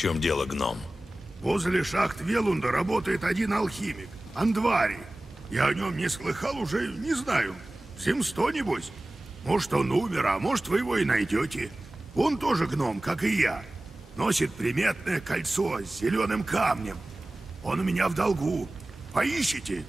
чем дело, гном? Возле шахт Велунда работает один алхимик, Андвари. Я о нем не слыхал уже, не знаю, всем сто, небось. Может, он умер, а может, вы его и найдете. Он тоже гном, как и я. Носит приметное кольцо с зеленым камнем. Он у меня в долгу. Поищите.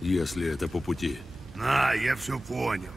Если это по пути. На, я все понял.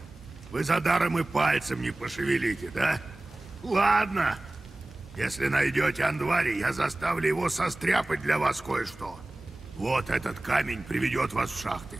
Вы за даром и пальцем не пошевелите, да? Ладно. Если найдете Андвари, я заставлю его состряпать для вас кое-что. Вот этот камень приведет вас в шахты.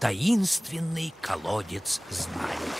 Таинственный колодец знаний.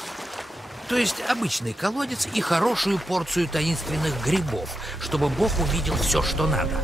То есть обычный колодец и хорошую порцию таинственных грибов, чтобы Бог увидел все, что надо.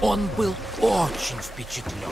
Он был очень впечатлен.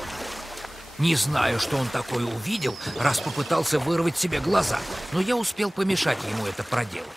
Не знаю, что он такое увидел, раз попытался вырвать себе глаза, но я успел помешать ему это проделать.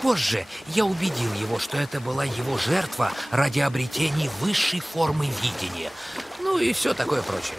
Позже я убедил его, что это была его жертва ради обретения высшей формы видения, ну и все такое прочее.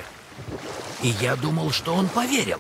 И я думал, что он поверил.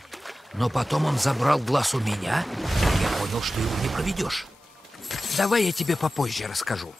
Но потом он забрал глаз у меня, и я понял, что его не проведешь. Давай я тебе попозже расскажу.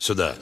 Сюда.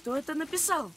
Кто это написал?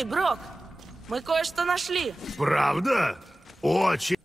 Эй, Брок, мы кое-что нашли. Правда? Очень.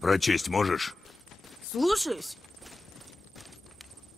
Прочесть можешь? Слушаюсь.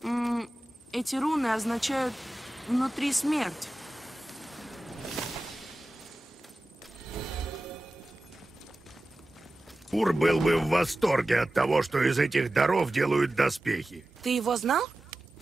М, эти руны означают внутри смерть. Ур был бы в восторге от того, что из этих даров делают доспехи. Ты его знал?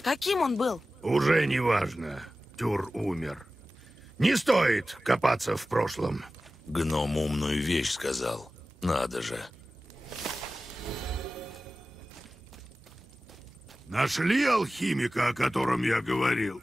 Каким он был? Уже не важно. Тюр умер. Не стоит копаться в прошлом. Гном умную вещь сказал. Надо же. Нашли алхимика, о котором я говорил?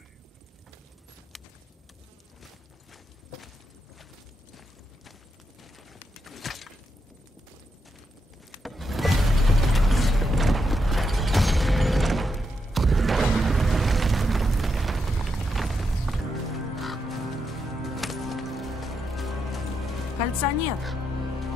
Кольца нет.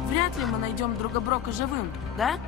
Вряд ли мы найдем друга Брока живым, да?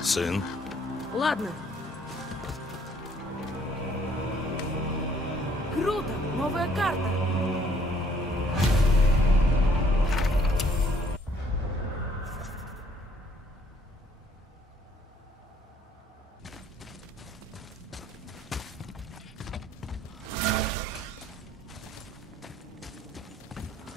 Сын? Ладно. Круто! Новая карта!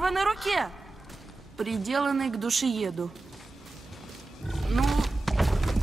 Оторванной руке, приделанной к душееду. Ну,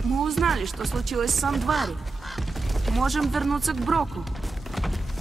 мы узнали, что случилось с Андвари. Можем вернуться к Броку.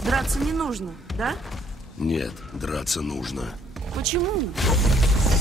Драться не нужно, да? Нет, драться нужно, Почему?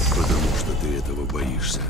потому что ты этого боишься.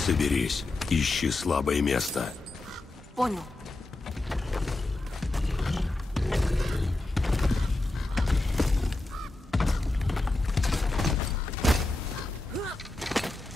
Соберись, ищи слабое место. Понял.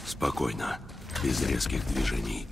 Спокойно, без резких движений.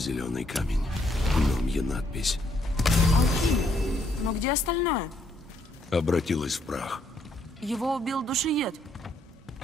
Зеленый камень. Гномья надпись. Алхимик. Но где остальное? Обратилась в прах. Его убил душеед.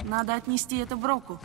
Надо отнести это Броку.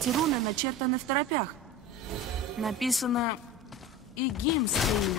Эти руны начертаны в торопях. Написано Игимскейн.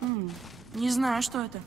М, Не знаю, что это.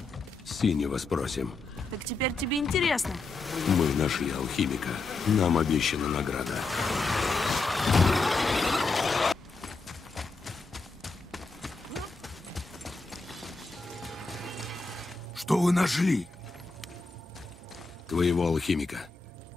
Синего спросим. Так теперь тебе интересно. Мы нашли алхимика. Нам обещана награда. Что вы нашли? Твоего алхимика.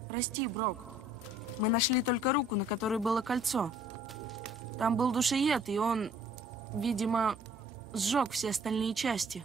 Прости, Брок. Мы нашли только руку, на которой было кольцо. Там был душеед, и он, видимо, сжег все остальные части.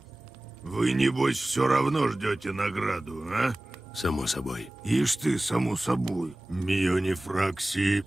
Вы, небось, все равно ждете награду, а? Само собой. Ишь ты, само собой, Мионифракси.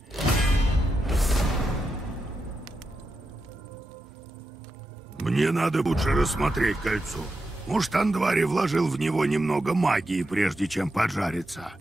Мне надо лучше рассмотреть кольцо. Может, Андвари вложил в него немного магии, прежде чем поджариться.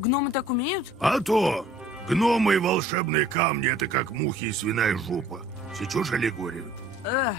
Гномы так умеют? А то! Гномы и волшебные камни — это как мухи и свиная жопа. Сечешь аллегорию? Эх,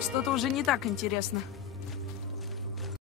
что-то уже не так интересно.